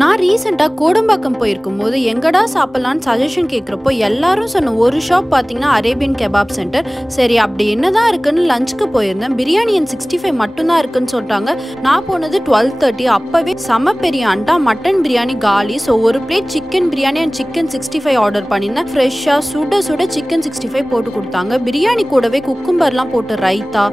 நான் ரீசெண்டாக கோடம்பாக்கம் போயிருக்கும் போது எங்கடா சாப்பிட்லான்னு சஜஷன் கேட்குறப்போ எல்லாரும் சொன்ன ஒரு ஷாப் பார்த்தீங்கன்னா அரேபியன் கெபாப் சென்டர் சரி அப்படி என்னதான் இருக்குன்னு லஞ்சுக்கு போயிருந்தேன். பிரியாணி அண்ட் சிக்ஸ்டி ஃபைவ் மட்டும்தான் இருக்குன்னு சொல்லிட்டாங்க. நான் போனது டுவெல் தேர்ட்டி அப்போவே செம பெரிய அண்டா மட்டன் பிரியாணி காலி. ஸோ ஒரு plate chicken biryani and chicken sixty five order பண்ணியிருந்தேன் ஃப்ரெஷ்ஷாக சுட சுட சிக்கன் சிக்ஸ்டி ஃபைவ் போட்டு கொடுத்தாங்க. பிரியாணி கூடவே குக்கும்பர்லாம் போட்டு ரைத்தா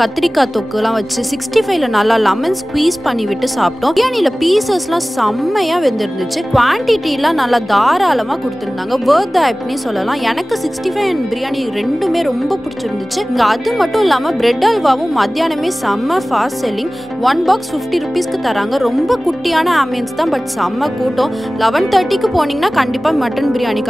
கத்திரிக்காய் தொக்குலாம் வச்சு சிக்ஸ்டி ஃபைவ்ல நல்லா லெமன் ஸ்குவீஸ் பண்ணி விட்டு சாப்பிட்டோம். பிரியாணியில் பீசஸ்லாம் செம்மையாக வெந்திருந்துச்சு. குவான்டிட்டிலாம் நல்லா தாராளமாக கொடுத்துருந்தாங்க. வேர்த் ஆப்னே சொல்லலாம். எனக்கு சிக்ஸ்டி ஃபைவ் அண்ட் பிரியாணி ரெண்டுமே ரொம்ப பிடிச்சிருந்துச்சு. இங்கே அது மட்டும் இல்லாமல் பிரெட் அல்வாவும் மத்தியானமே செம்ம fast selling one box fifty ருபீஸ்க்கு தராங்க. ரொம்ப குட்டியான ஆம்பியன்ஸ் தான் பட் செம்ம கூட்டம். லெவன் தேர்ட்டிக்கு போனீங்கன்னா கண்டிப்பாக மட்டன் பிரியாணி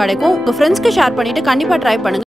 கிடைக்கும். உங்கள் ஃப்ரெண்ட்ஸ்க்கு ஷேர் பண்ணிவிட்டு கண்டிப்பாக ட்ரை பண்ணுங்கள்